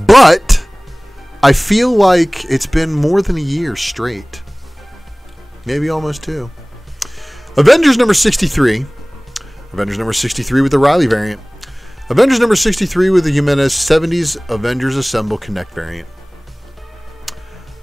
But I feel like it's been more than a year straight. Maybe almost two. Avengers number 63. Avengers number 63 with the Riley variant. Avengers number 63 with the Jimenez 70s Avengers Assemble Connect variant.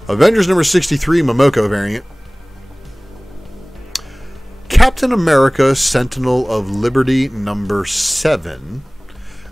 Avengers number 63 Momoko variant. Captain America Sentinel of Liberty number 7.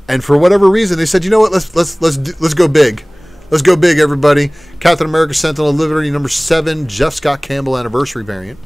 And for whatever reason they said, "You know what? Let's let's let's do, let's go big. Let's go big everybody. Captain America Sentinel of Liberty number 7 Jeff Scott Campbell anniversary variant.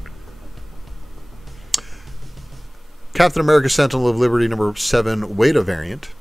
Captain America Sentinel of Liberty number 7 Weta variant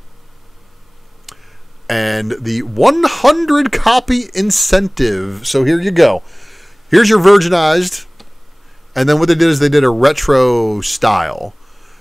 and the 100 copy incentive. So here you go. Here's your virginized. And then what they did is they did a retro style.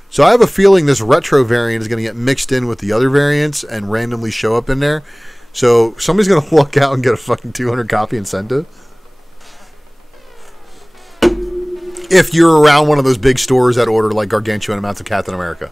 So I have a feeling this retro variant is going to get mixed in with the other variants and randomly show up in there. So somebody's going to luck out and get a fucking 200 copy incentive. If you're around one of those big stores that order like gargantuan amounts of Captain America.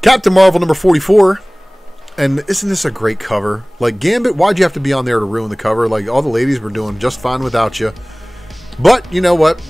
Captain Marvel number 44. And isn't this a great cover? Like, Gambit, why'd you have to be on there to ruin the cover? Like, all the ladies were doing just fine without you. But, you know what?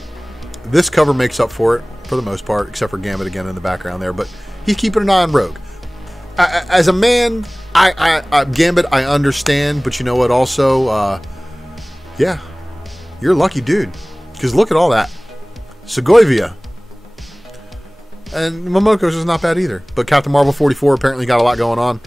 This cover makes up for it, for the most part, except for Gambit again in the background there. But he's keeping an eye on Rogue. I, as a man, I, I, I, Gambit, I understand. But you know what? Also, uh, yeah, you're a lucky dude. Because look at all that. Segovia, and Momoko's is not bad either. But Captain Marvel 44 apparently got a lot going on.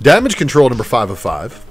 Damage Control number 5 of 5.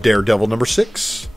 Daredevil number 6.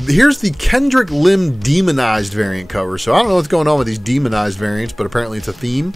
Here's the Kendrick Lim demonized variant cover. So I don't know what's going on with these demonized variants, but apparently it's a theme.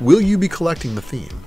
Will you be collecting the theme?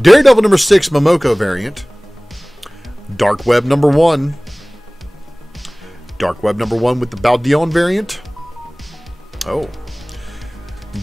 Daredevil number 6 Momoko variant. Dark Web number 1. Dark Web number 1 with the Baldeón variant. Oh.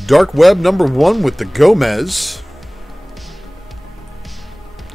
Dark Web number one with the Gomez.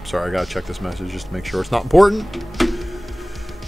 Sorry, I gotta check this message just to make sure it's not important.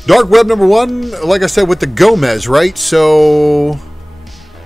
Dark Web number one, like I said, with the Gomez, right? So,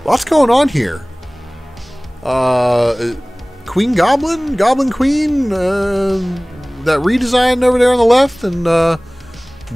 lots going on here. Uh, Queen Goblin, Goblin Queen, uh, that redesign over there on the left, and uh,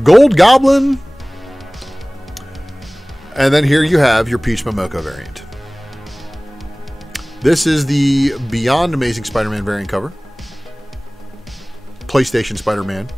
Gold Goblin. And then here you have your Peach Momoko variant. This is the Beyond Amazing Spider-Man variant cover. PlayStation Spider-Man.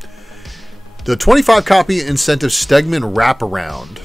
The 25 copy incentive Stegman wraparound.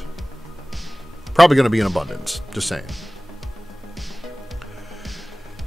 Probably going to be in abundance. Just saying.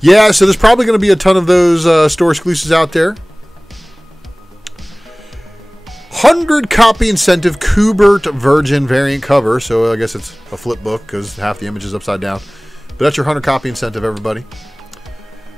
Yeah, so there's probably going to be a ton of those uh, store exclusives out there. 100 copy incentive Kubert Virgin variant cover. So I guess it's a flip book because half the image is upside down. But that's your 100 copy incentive, everybody.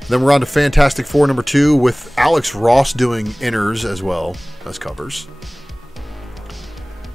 Then we're on to Fantastic Four number two with Alex Ross doing inners as well as covers.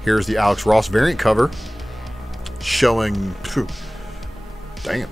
Here's the Alex Ross variant cover showing. Phew, damn.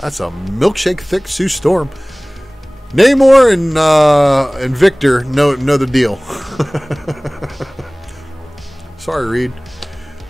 That's a milkshake thick Sue Storm. Namor and uh, and Victor know know the deal. Sorry, Reed.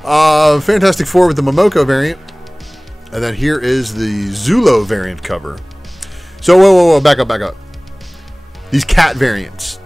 Uh, Fantastic Four with the Momoko variant, and then here is the Zullo variant cover. So whoa, whoa, whoa, back up, back up. These cat variants.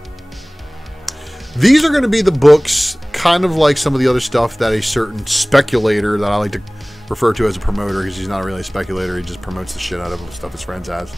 These are going to be the books, kind of like some of the other stuff that a certain speculator that I like to refer to as a promoter because he's not really a speculator. He just promotes the shit out of stuff his friends has.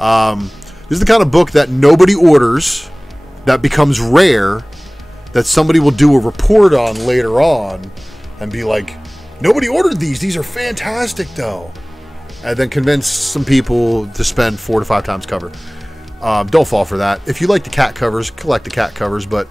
Um, this is the kind of book that nobody orders, that becomes rare, that somebody will do a report on later on and be like, nobody ordered these. These are fantastic, though. And then convince some people to spend four to five times cover. Um, don't fall for that. If you like the cat covers, collect the cat covers, but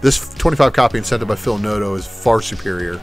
this 25 copy incentive by Phil Noto is far superior.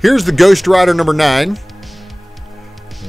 Here's the Ghost Rider number nine.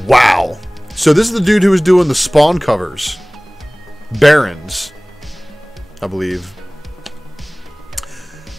Wow. So this is the dude who was doing the Spawn covers. Barends, I believe.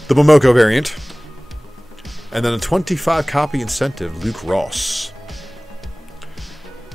The Momoko variant. And then a 25 copy incentive, Luke Ross.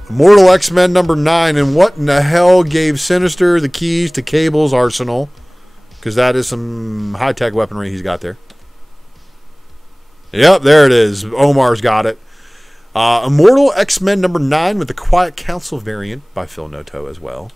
Immortal X Men number 9. And what in the hell gave Sinister the keys to Cable's arsenal? Because that is some high tech weaponry he's got there. Yep, there it is. Omar's got it. Uh, Immortal X Men number 9 with the Quiet Council variant by Phil Noto as well.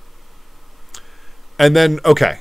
And then, okay.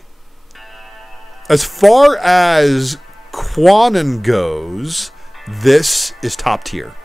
As far as Kwannon goes, this is top tier.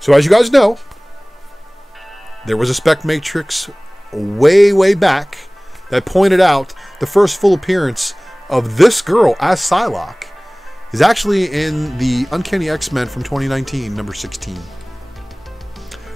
So, as you guys know, there was a spec matrix way, way back that pointed out the first full appearance of this girl as Psylocke is actually in the Uncanny X Men from 2019, number 16.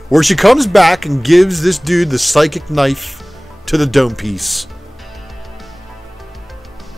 Where she comes back and gives this dude the psychic knife to the dome piece.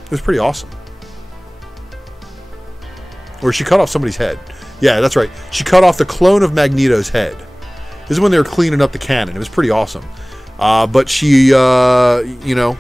It was pretty awesome. Where she cut off somebody's head. Yeah, that's right. She cut off the clone of Magneto's head. This is when they were cleaning up the canon. It was pretty awesome. Uh, but she, uh, you know,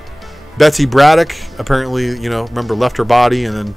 Betsy Braddock apparently, you know, remember left her body and then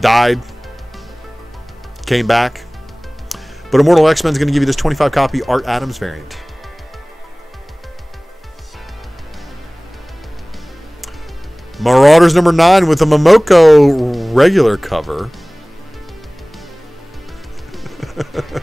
died, came back. But Immortal X Men is going to give you this 25 copy Art Adams variant. Marauders number 9 with a Momoko regular cover.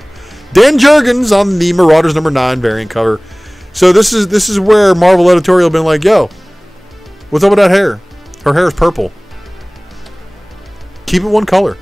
Dan Jurgens on the Marauders number 9 variant cover. So this is this is where Marvel editorial been like, "Yo, what's up with that hair? Her hair is purple. Keep it one color."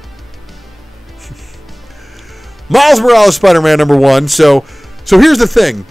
Miles Morales Spider-Man number 1. So so here's the thing.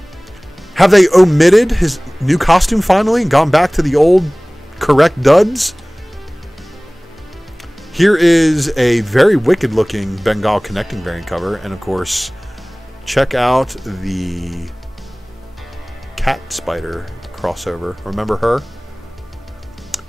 Have they omitted his new costume finally and gone back to the old correct duds? Here is a very wicked looking Bengal connecting variant cover and of course check out the Cat Spider crossover. Remember her?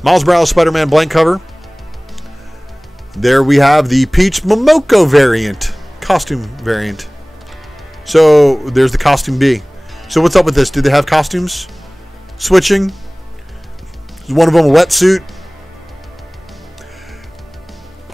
Miles Morales Spider Man blank cover. There we have the Peach Momoko variant, costume variant. So there's the costume B. So what's up with this? Do they have costumes? Switching? Is one of them a wetsuit?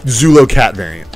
Zullo Cat variant.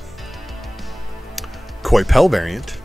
Koi variant.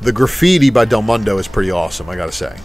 The graffiti by Del Mundo is pretty awesome, I gotta say.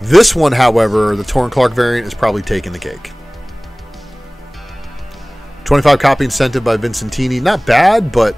This one, however, the Taurin Clarke variant is probably taking the cake. 25 copy incentive by Vincentini. Not bad, but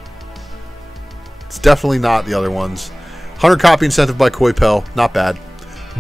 it's definitely not the other ones. 100 copy incentive by Coipel. Not bad.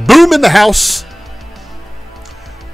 Boom in the house.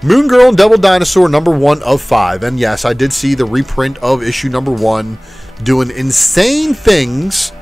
Moon Girl and Devil Dinosaur number one of five. And yes, I did see the reprint of issue number one doing insane things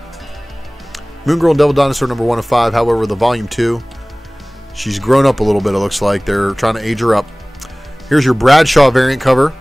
Moon Girl and Devil Dinosaur number one of five. However, the volume two, she's grown up a little bit. It looks like they're trying to age her up. Here's your Bradshaw variant cover.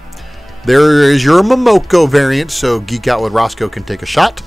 There is your Momoko variant, so Geek Out with Roscoe can take a shot.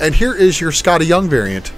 And here is your Skottie Young variant.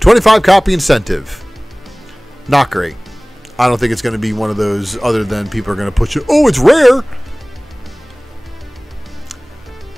25 copy incentive. Not great. I don't think it's going to be one of those other than people are going to push it. Oh, it's rare.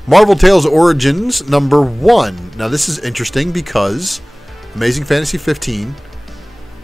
Marvel Tales Origins number one. Now, this is interesting because Amazing Fantasy 15,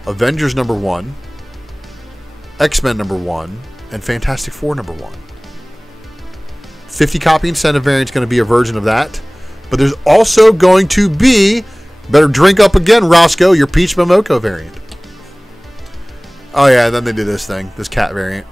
Avengers number one, X Men number one, and Fantastic Four number one. 50 copy incentive variant is going to be a version of that. But there's also going to be, better drink up again, Roscoe, your Peach Momoko variant. Oh, yeah, then they do this thing, this cat variant.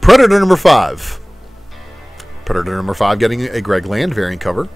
Predator number five. Predator number five getting a Greg Land variant cover.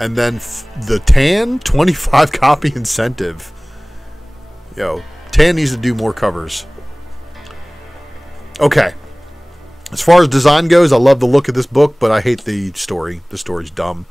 And then the Tan 25 copy incentive. Yo, Tan needs to do more covers. Okay. As far as design goes, I love the look of this book, but I hate the story. The story's dumb.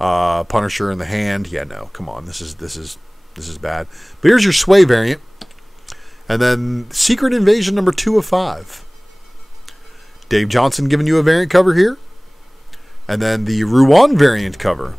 Uh, Punisher in the hand. Yeah, no, come on. This is this is this is bad. But here's your Sway variant. And then Secret Invasion number two of five. Dave Johnson giving you a variant cover here. And then the Ruan variant cover.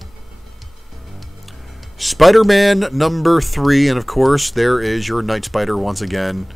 Spider Man number three. And of course, there is your Night Spider once again.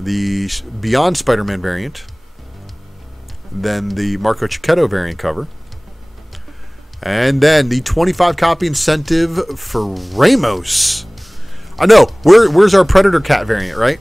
The Beyond Spider Man variant. Then the Marco Checchetto variant cover. And then the 25 copy incentive for Ramos. I know. Where, where's our Predator Cat variant, right?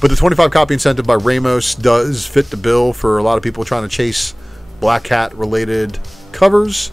But the 25 copy incentive by Ramos does fit the bill for a lot of people trying to chase Black Cat related covers.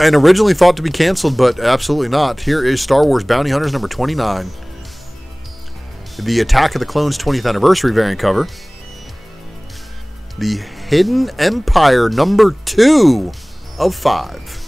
And originally thought to be canceled, but absolutely not. Here is Star Wars Bounty Hunters number 29. The Attack of the Clones 20th anniversary variant cover. The Hidden Empire number 2 of 5.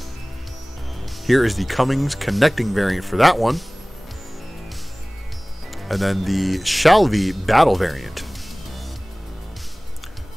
Here is the Cummings connecting variant for that one. And then the Shalvi Battle variant.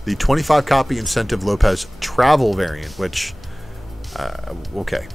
The 25 copy incentive Lopez Travel variant, which, uh, okay.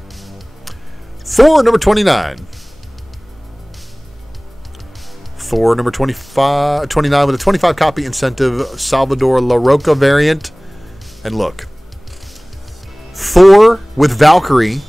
Thor number 29. Thor number 25, 29 with a 25 copy incentive Salvador Larroca variant. And look, Thor with Valkyrie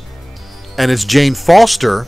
and it's Jane Foster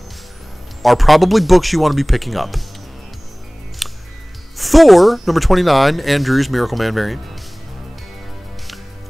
are probably books you want to be picking up. Thor, number 29, Andrew's Miracleman variant.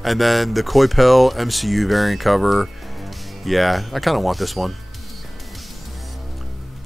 And then the Coipel MCU variant cover. Yeah, I kind of want this one.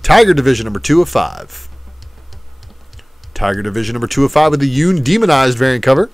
Tiger Division number 2 of 5. Tiger Division number 2 of 5 with the Yoon Demonized variant cover.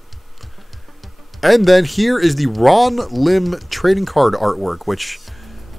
And then here is the Ron Lim trading card artwork, which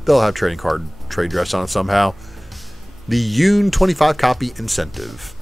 they'll have trading card trade dress on it somehow. The Yoon 25 copy incentive.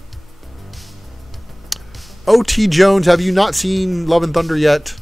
O.T. Jones, have you not seen Love and Thunder yet?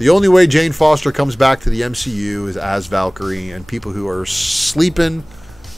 The only way Jane Foster comes back to the MCU is as Valkyrie, and people who are sleeping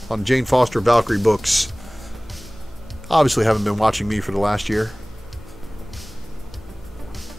on Jane Foster Valkyrie books obviously haven't been watching me for the last year.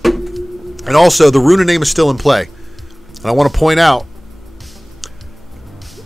And also, the Runa name is still in play. And I want to point out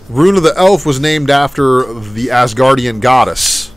Runa the Elf was named after the Asgardian goddess.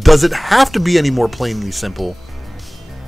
Does it have to be any more plainly simple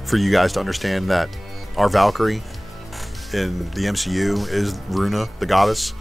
for you guys to understand that our Valkyrie in the MCU is Runa, the goddess?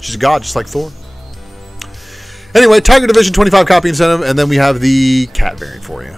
She's a god, just like Thor. Anyway, Tiger Division 25 copy incentive, and then we have the cat variant for you.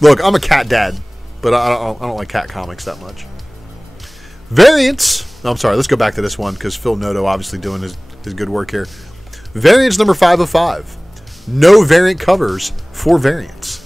Look, I'm a cat dad, but I don't, I don't like cat comics that much. Variants. I'm sorry. Let's go back to this one because Phil Noto obviously doing his, his good work here. Variants number five of five. No variant covers for variants.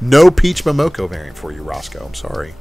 No Peach Momoko variant for you, Roscoe. I'm sorry.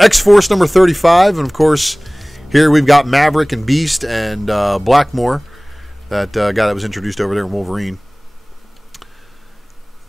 X Force number 35, and of course, here we've got Maverick and Beast and uh, Blackmore, that uh, guy that was introduced over there in Wolverine.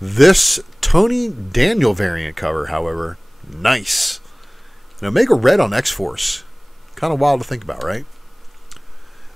This Tony Daniel variant cover, however, nice. An Omega Red on X Force. Kind of wild to think about, right?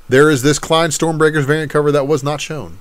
There is this Klein Stormbreakers variant cover that was not shown.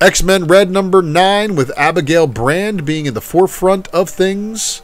X Men Red number 9 with Abigail Brand being in the forefront of things.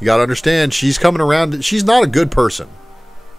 You got to understand, she's coming around. She's not a good person.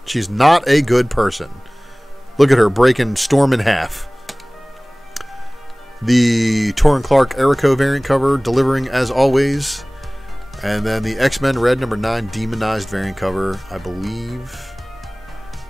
She's not a good person. Look at her breaking Storm in half. The Taurin Clarke Erico variant cover delivering as always. And then the X Men Red number 9 demonized variant cover, I believe.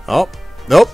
Oh, nope.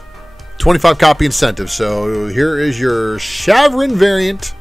25 copy incentive. So here is your Shavrin variant.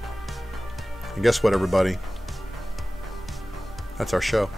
And guess what, everybody? That's our show.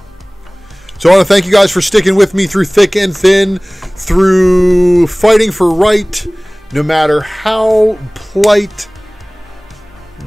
So I want to thank you guys for sticking with me through thick and thin, through fighting for right, no matter how plight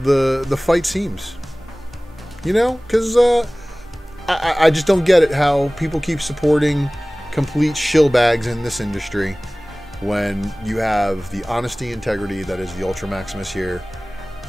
the the fight seems. You know, because uh, I, I just don't get it how people keep supporting complete shill bags in this industry when you have the honesty integrity that is the Ultra Maximus here.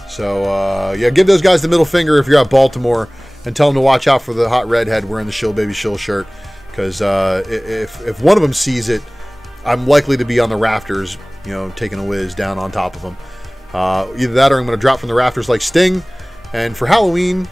So, uh, yeah, give those guys the middle finger if you're at Baltimore and tell them to watch out for the hot redhead wearing the Shill Baby Shill shirt. Because uh, if, if one of them sees it, I'm likely to be on the rafters, you know, taking a whiz down on top of them. Uh, either that or I'm going to drop from the rafters like Sting. And for Halloween,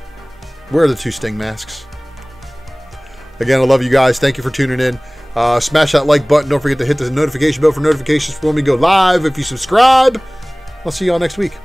wear the two Sting masks. Again, I love you guys. Thank you for tuning in. Uh, smash that like button. Don't forget to hit the notification bell for notifications for when we go live. If you subscribe, I'll see y'all next week.